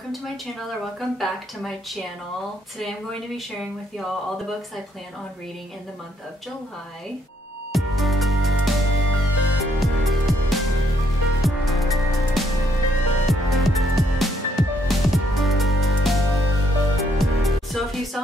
welcome to my channel or welcome back to my channel. Today I'm going to be sharing with y'all all the books I plan on reading in the month of July.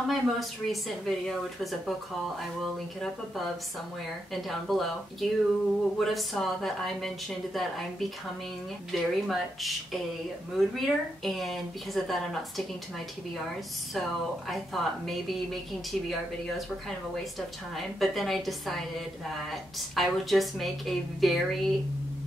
My most recent video, which was a book haul, I will link it up above somewhere and down below, you would have saw that I mentioned that I'm becoming very much a mood reader and because of that I'm not sticking to my TBRs so I thought maybe making TBR videos were kind of a waste of time but then I decided that I would just make a very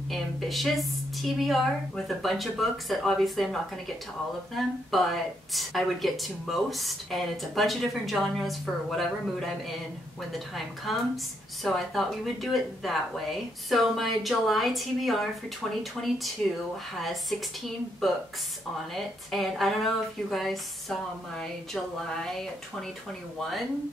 ambitious TBR with a bunch of books that obviously I'm not going to get to all of them, but I would get to most and it's a bunch of different genres for whatever mood I'm in when the time comes. So I thought we would do it that way. So my July TBR for 2022 has 16 books on it and I don't know if you guys saw my July 2021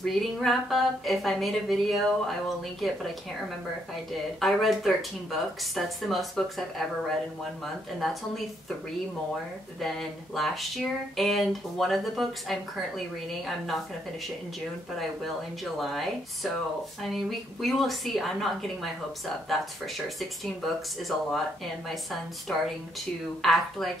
reading wrap up. If I made a video I will link it but I can't remember if I did. I read 13 books. That's the the most books I've ever read in one month and that's only three more than last year. And one of the books I'm currently reading I'm not going to finish it in June but I will in July. So I mean we, we will see. I'm not getting my hopes up that's for sure. 16 books is a lot and my son's starting to act like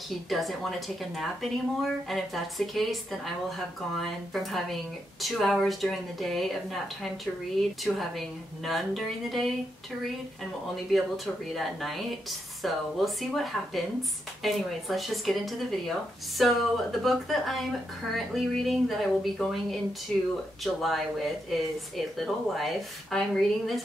he doesn't want to take a nap anymore. And if that's the case then I will have gone from having two hours during the day of nap time to read to having none during the day to read and will only be able to read at night night so we'll see what happens. Anyways, let's just get into the video. So the book that I'm currently reading that I will be going into July with is A Little Life. I'm reading this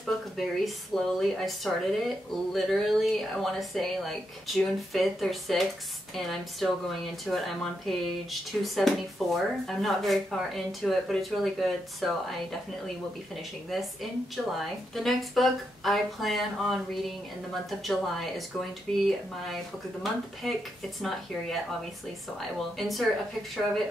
book very slowly. I started it literally, I want to say like June 5th or 6th and I'm still going into it. I'm on page 274. I'm not very far into it, but it's really good, so I definitely will be finishing this in July. The next book I plan on reading in the month of July is going to be my book of the month pick. It's not here yet, obviously, so I will insert a picture of it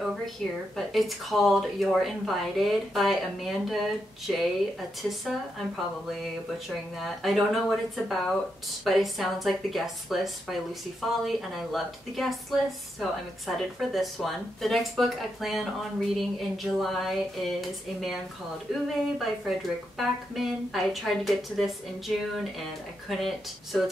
over here, but it's called You're Invited by Amanda Jayatissa. I'm probably butchering that. I don't know what it's about, but it sounds like The Guest List by Lucy Foley, and I loved The Guest List, so I'm excited for this one. The next book I plan on reading in July is A Man Called Ove by Fredrik Backman. I tried to get to this in June, and I couldn't, so it's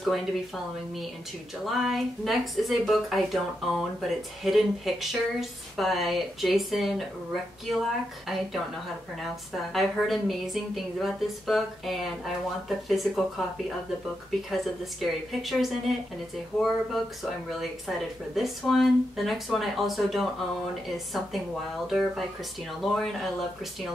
going to be following me into July. Next is a book I don't own, but it's Hidden Pictures by Jason Rekulak. I don't know how to pronounce that. I've heard amazing things about this book and I want the physical copy of the book because of the scary pictures in it and it's a horror book so I'm really excited for this one. The next one I also don't own is Something Wilder by Christina Lauren. I love Christina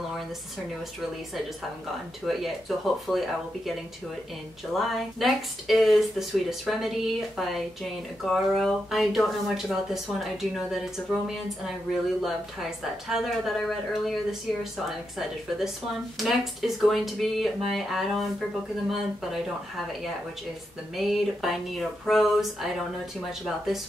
Lauren. This is her newest release. I just haven't gotten to it yet so hopefully I will be getting to it in July. Next is The Sweetest Remedy by Jane Igharo. I don't know much about this one. I do know that it's a romance and I really love Ties That Tether that I read earlier this year so I'm excited for this one. Next is going to be my add-on for book of the month but I don't have it yet which is The Maid by Nita Prose. I don't know too much about this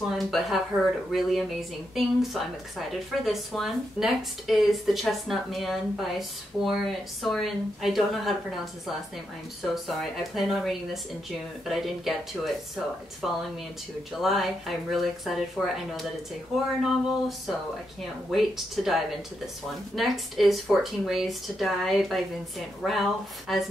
one but have heard really amazing things so I'm excited for this one. Next is The Chestnut Man by Soren. I don't know how to pronounce his last name. I'm so sorry. I plan on reading this in June but I didn't get to it so it's following me into July. I'm really excited for it. I know that it's a horror novel, so I can't wait to dive into this one. Next is 14 Ways to Die by Vincent Ralph. As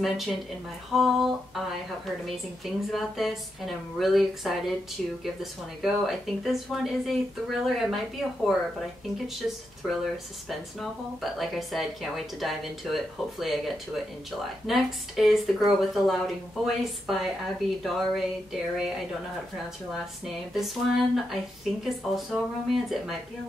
mentioned in my haul, I have heard amazing things about this, and I'm really excited to give this one a go. I think this one is a thriller. It might be a horror, but I think it's just thriller suspense novel. But like I said, can't wait to dive into it. Hopefully I get to it in July. Next is The Girl with the Louding Voice by Abby Abi Dare. Dare I don't know how to pronounce her last name. This one I think is also a romance. It might be a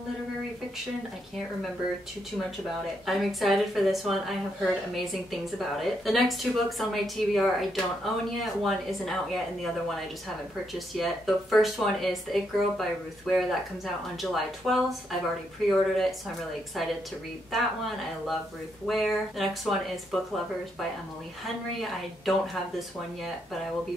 literary fiction. I can't remember too too much about it. I'm excited for this one. I have heard amazing things about it. The next two books on my TBR I don't own yet. One isn't out yet and the other one I just haven't purchased yet. The first one is The It Girl by Ruth Ware. That comes out on July 12th. I've already pre-ordered it so I'm really excited to read that one. I love Ruth Ware. The next one is Book Lovers by Emily Henry. I don't have this one yet but I will be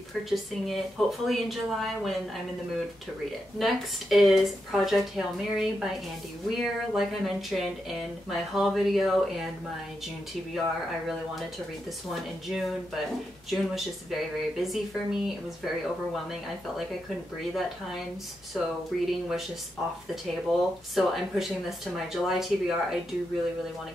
purchasing it hopefully in July when I'm in the mood to read it. Next is Project Hail Mary by Andy Weir. Like I mentioned in my haul video and my June TBR, I really wanted to read this one in June, but June was just very, very busy for me. It was very overwhelming. I felt like I couldn't breathe at times, so reading reading was just off the table. So I'm pushing this to my July TBR. I do really, really want to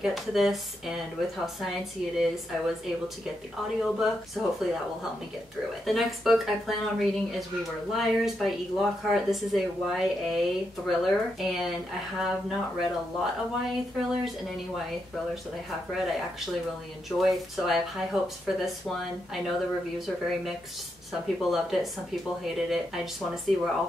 get to this. And with how sciencey it is, I was able to get the audiobook. So hopefully that will help me get through it. The next book I plan on reading is We Were Liars by E. Lockhart. This is a YA thriller and I have not read a lot of YA thrillers and any YA thrillers that I have read I actually really enjoy. So I have high hopes for this one. I know the reviews are very mixed some people loved it, some people hated it. I just want to see where I'll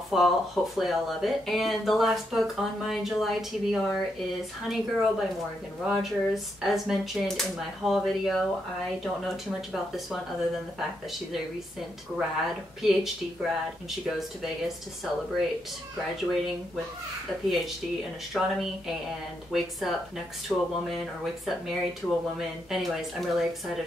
fall. Hopefully I'll love it. And the last book on my July TBR is Honey Girl by Morgan Rogers. As mentioned in my haul video, I don't know too much about this one other than the fact that she's a recent grad, PhD grad, and she goes to Vegas to celebrate graduating with a PhD in astronomy and wakes up next to a woman or wakes up married to a woman. Anyways, I'm really excited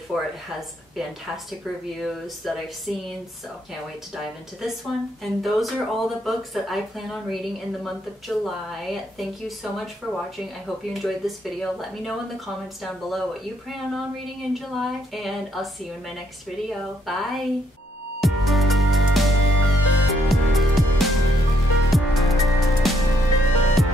for it. It has fantastic reviews that I've seen so can't wait to dive into this one. And those are all the books that I plan on reading in the month of July. Thank you so much for watching. I hope you enjoyed this video. Let me know in the comments down below what you plan on reading in July, and I'll see you in my next video. Bye!